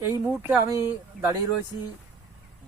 এই মুহূর্তে আমি দাঁড়িয়ে রয়েছি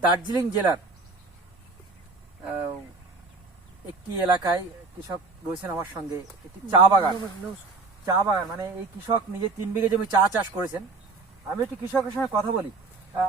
দার্জিলিং জেলার একটি এলাকায় কৃষক রয়েছেন আমার সঙ্গে একটি চা বাগান। চা বাগান মানে এই কৃষক নিজে তিন বিঘে জমি চা চাষ করেছেন। আমি একটি কৃষকের সঙ্গে কথা বলি।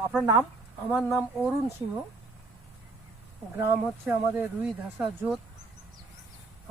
আপনার নাম? আমার নাম অরুণ সিংহ। গ্রাম হচ্ছে আমাদের রুই ধাসা জোত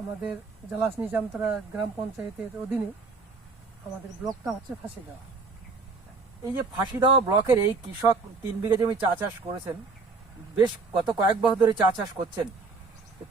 আমাদের জালাস নিজামতলা গ্রাম পঞ্চায়েতের অধীনে। আমাদের ব্লকটা হচ্ছে ফাঁসিগাঁও। এই যে ফাঁসিদাওয়া ব্লকের এই কৃষক তিন বিঘে জমি চা চাষ করেছেন বেশ গত কয়েক বছর ধরে চা চাষ করছেন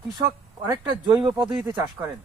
কৃষক অনেকটা জৈব পদ্ধতিতে চাষ করেন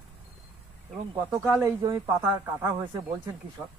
এবং গতকাল এই জমি পাতা কাটা হয়েছে বলছেন কৃষক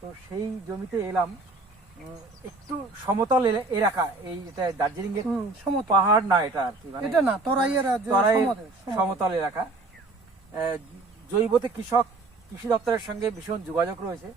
তো সেই জমিতে এলাম একটু সমতল এলা- এলাকা এই এটা দার্জিলিং এর পাহাড় না এটা আর কি মানে এটা না তরাইয়ের সমতল, এলাকা। জৈবতে কৃষক কৃষি দপ্তরের সঙ্গে ভীষণ যোগাযোগ রয়েছে।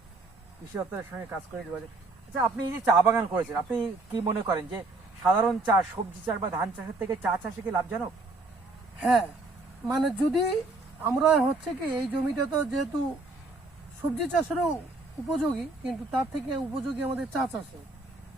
কৃষি দপ্তরের সঙ্গে কাজ করে যোগাযোগ। আচ্ছা আপনি এই যে চা বাগান করেছেন, আপনি কি মনে করেন যে সাধারণ চাষ সবজি চাষ বা ধান চাষের থেকে চা চাষে কি লাভজনক? হ্যাঁ মানে যদি আমরা হচ্ছে কি, এই জমিটা তো যেহেতু সবজি চাষেরও উপযোগী, কিন্তু তার থেকে উপযোগী আমাদের চা চাষে।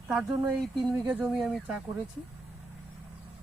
তার জন্য এই তিন বিঘা জমি আমি চা করেছি।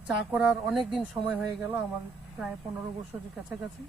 চা করার অনেক দিন সময় হয়ে গেল, আমার প্রায় পনেরো বছরের কাছাকাছি।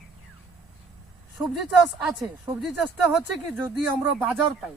সবজি চাষ আছে। সবজি চাষটা হচ্ছে কি, যদি আমরা বাজার পাই,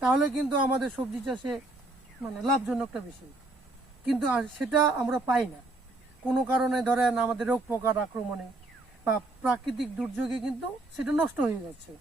তাহলে কিন্তু আমাদের সবজি চাষে মানে লাভজনকটা বেশি। কিন্তু সেটা আমরা পাই না। কোনো কারণে ধরেন আমাদের রোগ পোকার আক্রমণে বা প্রাকৃতিক দুর্যোগে কিন্তু সেটা নষ্ট হয়ে যাচ্ছে।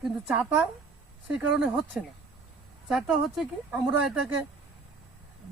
কিন্তু চাটা সেই কারণে হচ্ছে না। চাটা হচ্ছে কি, আমরা এটাকে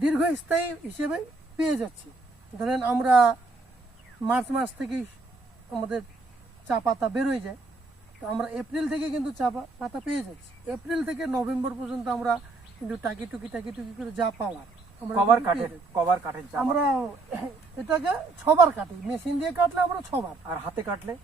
দীর্ঘস্থায়ী হিসেবে পেয়ে যাচ্ছি। ধরেন আমরা মার্চ মাস থেকে আমাদের চা পাতা বেরোয় যায়। তো আমরা এপ্রিল থেকে কিন্তু চা পাতা পেয়ে যাচ্ছি। এপ্রিল থেকে নভেম্বর পর্যন্ত আমরা কিন্তু টাকি টুকি টাকি টুকি করে যা পাওয়ার আমরা কভার। কভার এটাকে ছবার কাটি। মেশিন দিয়ে কাটলে আমরা ছবার। আর হাতে কাটলে?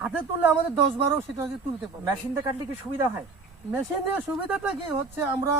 হাতে তুললে আমাদের দশ বারো সেটাকে তুলতে পারি মেশিন দিয়ে কাটলে কি সুবিধা হয়? মেশিন দিয়ে সুবিধাটা কি হচ্ছে আমরা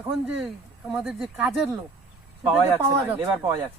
এখন যে আমাদের যে কাজের লোক পাওয়া যাচ্ছে না,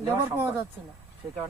লেবার পাওয়া যাচ্ছে না।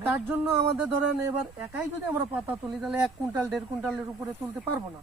তার জন্য আমাদের ধরেন এবার একাই যদি আমরা পাতা তুলি তাহলে এক কুইন্টাল দেড় কুইন্টালের উপরে তুলতে পারব না।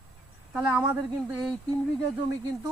তাহলে আমাদের কিন্তু এই তিন বিঘা জমি কিন্তু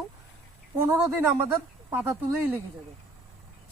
পনেরো দিন আমাদের পাতা তুলেই লেগে যাবে।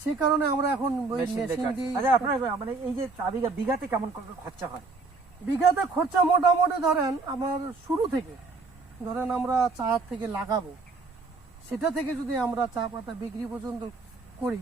সে কারণে আমরা এখন মেশিন দিয়ে আচ্ছা আপনার মানে এই যে বিঘা বিঘাতে কেমন খরচা হয়? বিঘাতে খরচা মোটামুটি ধরেন আমার শুরু থেকে ধরেন আমরা চা থেকে লাগাবো। সেটা থেকে যদি আমরা চা পাতা বিক্রি পর্যন্ত করি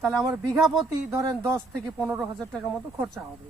তাহলে আমার বিঘা প্রতি ধরেন দশ থেকে পনেরো হাজার টাকা মতো খরচা হবে।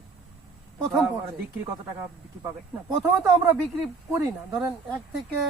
প্রথম বিক্রি কত টাকা বিক্রি পাবে? না প্রথমে তো আমরা বিক্রি করি না। ধরেন এক থেকে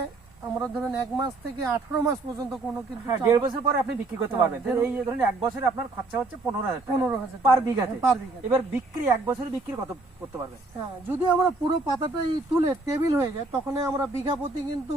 আমরা ধরেন এক মাস থেকে আঠারো মাস পর্যন্ত কোনো কিন্তু হ্যাঁ দেড় বছর পরে আপনি বিক্রি করতে হ্যাঁ, পারবেন। এই ধরুন এক বছরে আপনার খরচা হচ্ছে পনেরো হাজার পনেরো হাজার পার। বিঘাতে। হ্যাঁ, পার বিঘাতে। এবার বিক্রি এক বছরে বিক্রি কত করতে পারবেন? হ্যাঁ যদি আমরা পুরো পাতাটাই তুলে টেবিল হয়ে যায় তখন আমরা বিঘা প্রতি কিন্তু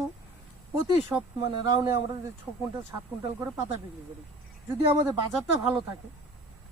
প্রতি সব মানে রাউন্ডে আমরা ছ কুইন্টাল সাত কুইন্টাল করে পাতা বিক্রি করি। যদি আমাদের বাজারটা ভালো থাকে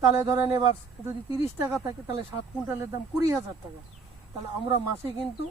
তাহলে ধরেন এবার যদি তিরিশ টাকা থাকে তাহলে সাত কুইন্টালের দাম কুড়ি হাজার টাকা। তাহলে আমরা মাসে কিন্তু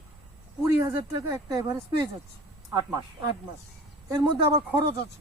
কুড়ি হাজার টাকা একটা এভারেজ পেয়ে যাচ্ছি। আট মাস। আট মাস। এর মধ্যে আবার খরচ আছে।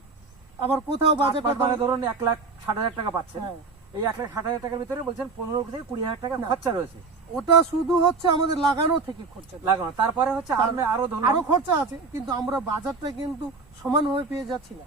আবার কোথাও বাজারটা মানে ধরুন এক লাখ ষাট হাজার টাকা পাচ্ছেন। হ্যাঁ। এই এক লাখ ষাট হাজার টাকার ভিতরে বলছেন পনেরো থেকে কুড়ি হাজার টাকা খরচা রয়েছে। ওটা শুধু হচ্ছে আমাদের লাগানো থেকে খরচা। লাগানো। তারপরে হচ্ছে আরও আরও আরও খরচা আছে কিন্তু আমরা বাজারটা কিন্তু সমানভাবে পেয়ে যাচ্ছি না।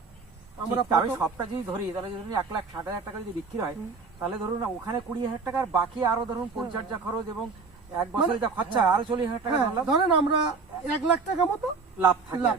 আমরা আমি সবটা যদি ধরি তাহলে ধরুন এক লাখ ষাট হাজার টাকা যদি বিক্রি হয় তাহলে ধরুন না ওখানে কুড়ি হাজার বাকি আরও ধরুন পরিচর্যা খরচ এবং এক বছরে যা খরচা আরও চল্লিশ হাজার টাকা হ্যাঁ, ধরেন আমরা এক লাখ টাকা মতো লাভ।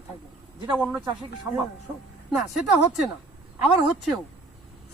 থাকে যেটা অন্য চাষে কি সম্ভব? হ্যাঁ, না সেটা হচ্ছে না। আবার হচ্ছেও।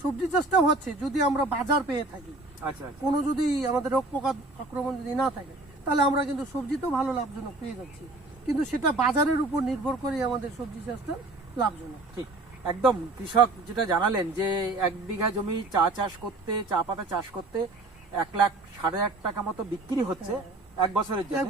সবজি চাষটাও হচ্ছে যদি আমরা বাজার পেয়ে থাকি। আচ্ছা আচ্ছা। কোনো যদি আমাদের রোগ পোকা আক্রমণ যদি না থাকে তাহলে আমরা কিন্তু সবজি তো ভালো লাভজনক পেয়ে যাচ্ছি। কিন্তু সেটা বাজারের উপর নির্ভর করে আমাদের সবজি চাষটা লাভজনক। ঠিক। একদম কৃষক যেটা জানালেন যে এক বিঘা জমি চা চাষ করতে চা পাতা চাষ করতে এক লাখ সাড়ে আট টাকা মতো বিক্রি হচ্ছে এক বছরের। জন্য।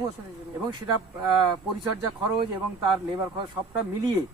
এবং সেটা পরিচর্যা খরচ এবং তার লেবার খরচ সবটা মিলিয়ে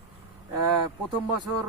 প্রথম বছর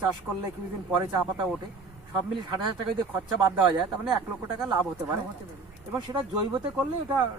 চাষ করলে কিছুদিন পরে চা পাতা ওঠে। সব মিলিয়ে সাড়ে হাজার টাকা যদি খরচা বাদ দেওয়া যায় তার মানে এক লক্ষ টাকা লাভ হতে পারে। এবং সেটা জৈবতে করলে এটা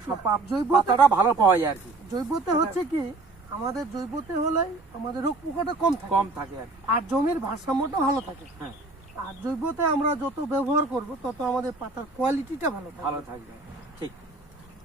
জৈবতে- পাতাটা ভালো পাওয়া যায় আর কি। জৈবতে হচ্ছে কি আমাদের জৈবতে হলেই আমাদের রোগ পোকাটা কম থাকে। কম থাকে আর জমির ভারসাম্যটা ভালো থাকে। হ্যাঁ। আর জৈবতে আমরা যত ব্যবহার করব তত আমাদের পাতার কোয়ালিটিটা ভালো ভালো থাকবে। ঠিক।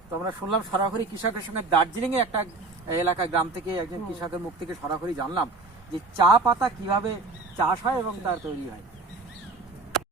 তো আমরা শুনলাম সরাসরি কৃষকের সঙ্গে দার্জিলিং এ একটা এলাকা গ্রাম থেকে একজন কৃষকের মুখ থেকে সরাসরি জানলাম যে চা পাতা কীভাবে চাষ হয় এবং তার তৈরি হয়।